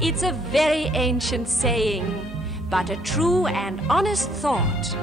It's a very ancient saying, but a true and honest thought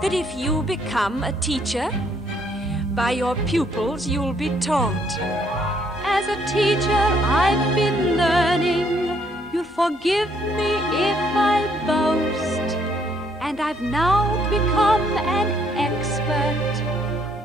that if you become a teacher, by your pupils you'll be taught. As a teacher, I've been learning. You'll forgive me if I boast. And I've now become an expert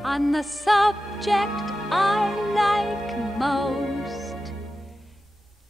on the subject I like most.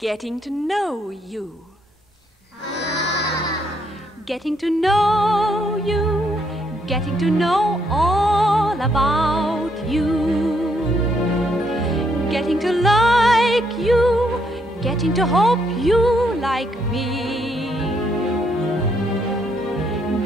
Getting to know you. Ah. Getting to know you, getting to know all about you. Getting to like you, getting to hope you like me.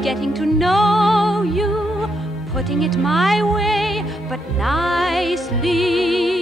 Getting to know you, putting it my way, but nicely.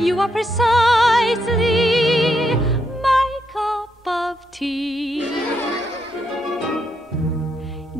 You are precisely my cup of tea.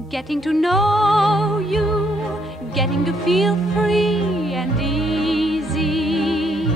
Getting to know you, getting to feel free and easy.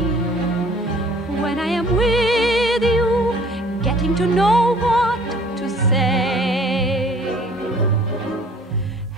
When I am with you, getting to know what to say.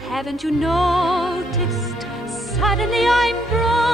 Haven't you noticed? Suddenly I'm bright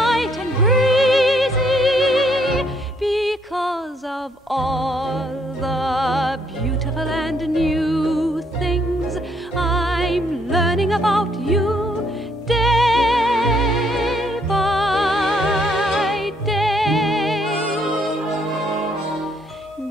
of all the beautiful and new things I'm learning about you day by day.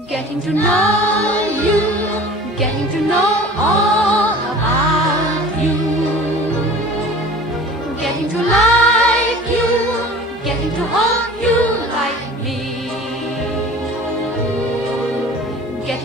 Getting to know you, getting to know all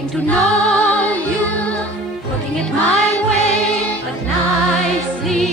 Getting to know you, putting it my way, but nicely.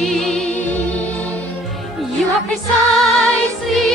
You are precisely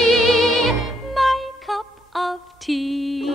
my cup of tea.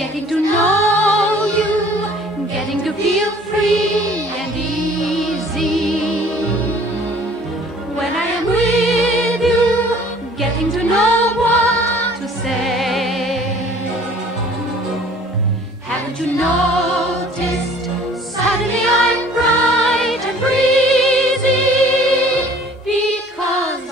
Getting to know you, getting to feel free and easy. When I am with you, getting to know You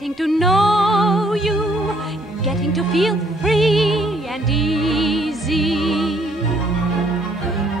Getting to know you, getting to feel free and easy.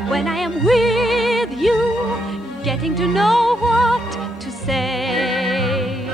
When I am with you, getting to know what to say.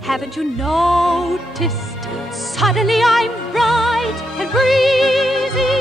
Haven't you noticed? Suddenly I'm bright and free